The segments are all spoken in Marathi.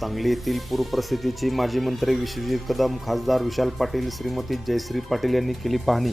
सांगली येथील पूरपरिस्थितीची माजी मंत्री विश्वजित कदम खासदार विशाल पाटील श्रीमती जयश्री पाटील यांनी केली पाहणी.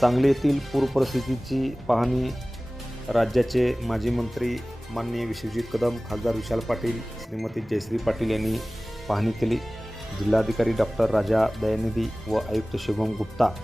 सांगली येथील पूरपरिस्थितीची पाहणी राज्याचे माजी मंत्री माननीय विश्वजित कदम खासदार विशाल पाटील श्रीमती जयश्री पाटील यांनी पाहणी केली. जिल्हाधिकारी डॉक्टर राजा दयानिधी व आयुक्त शुभम गुप्ता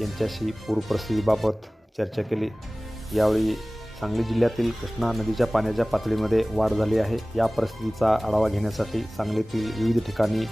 यांच्याशी पूरपरिस्थितीबाबत चर्चा केली. यावेळी सांगली जिल्ह्यातील कृष्णा नदीच्या पाण्याच्या पातळीमध्ये वाढ झाली आहे. या परिस्थितीचा आढावा घेण्यासाठी सांगलीतील विविध ठिकाणी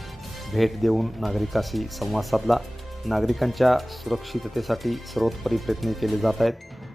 भेट देऊन नागरिकाशी संवाद साधला. नागरिकांच्या सुरक्षिततेसाठी सर्वोत्परी प्रयत्न केले जात आहेत.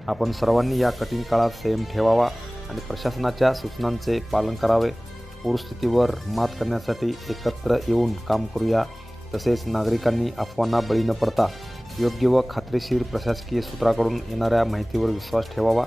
आपण सर्वांनी या कठीण काळात संयम ठेवावा आणि प्रशासनाच्या सूचनांचे पालन करावे. पूरस्थितीवर मात करण्यासाठी एकत्र येऊन काम करूया. तसेच नागरिकांनी अफवांना बळी न पडता योग्य व खात्रीशीर प्रशासकीय सूत्राकडून येणाऱ्या माहितीवर विश्वास ठेवावा.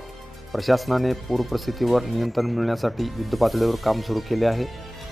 प्रशासनाने पूरपरिस्थितीवर नियंत्रण मिळण्यासाठी युद्धपातळीवर काम सुरू केले आहे.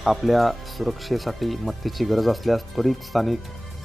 आपल्या सुरक्षेसाठी मदतीची गरज असल्यास त्वरित स्थानिक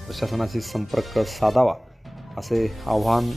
प्रशासनाशी संपर्क साधावा असे आवाहन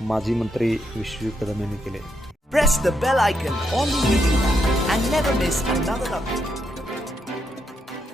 माजी मंत्री विश्वजित कदम यांनी केले.